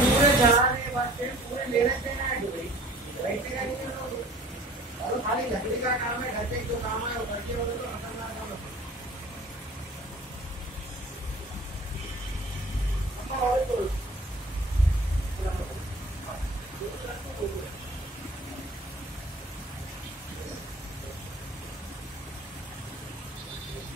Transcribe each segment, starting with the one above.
पूरे के बाद फिर पूरे लेते हैं दुबई का नहीं है और खाली लकड़ी का काम है, घर पे जो काम है वो करके वो तो खतरनाक काम है और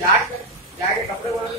जाट कपड़े वाले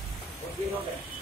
我听到没？